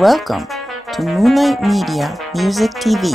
Welcome to Moonlight Media Music TV.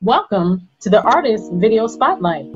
Welcome to the Artist Video Spotlight.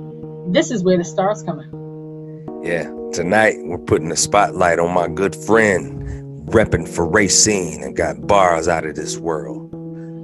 This is where the stars come in. Yeah, tonight we're putting the spotlight on my good friend, repping for Racine and got bars out of this world,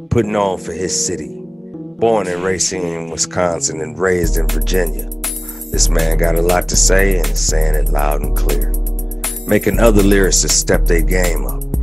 putting on for his city. Born in Racine, Wisconsin, and raised in Virginia. This man got a lot to say and is saying it loud and clear, making other lyricists step their game up.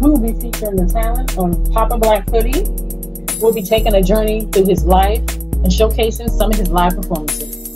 We will be featuring the talent on Poppablack Hoody. We'll be taking a journey through his life and showcasing some of his live performances.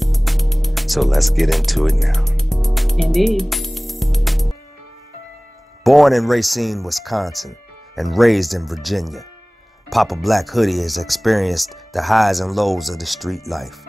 So let's get into it now. Indeed. Born in Racine, Wisconsin, and raised in Virginia, Poppablack Hoody has experienced the highs and lows of the street life,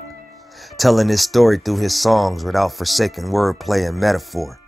telling his story through his songs without forsaking wordplay and metaphor.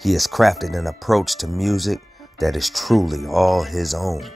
He has crafted an approach to music that is truly all his own.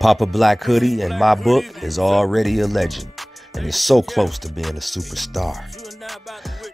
Poppablack Hoody in my book is already a legend and is so close to being a superstar.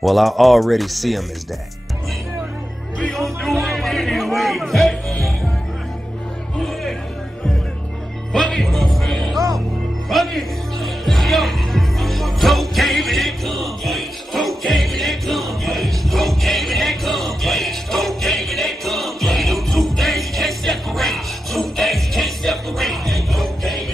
Well, I already see him as that.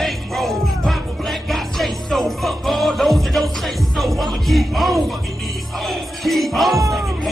Bankroll. Poppablack got say so. Fuck all those that don't say so. I'ma keep on. Fucking these hoes. Keep on.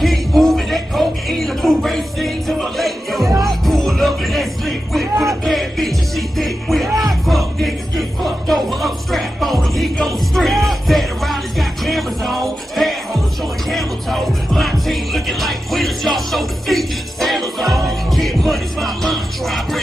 Keep moving that cocaine and through racing to my lake, yo. Pull up in that slick whip with a bad bitch and she thick whip. Fuck niggas get fucked over. I'm strapped on him. He gon' strip. Fed riders got cameras on. Bad hoes showing camel toe. My team looking like winners. Y'all show the feet. Sandals on. Get money's my mantra.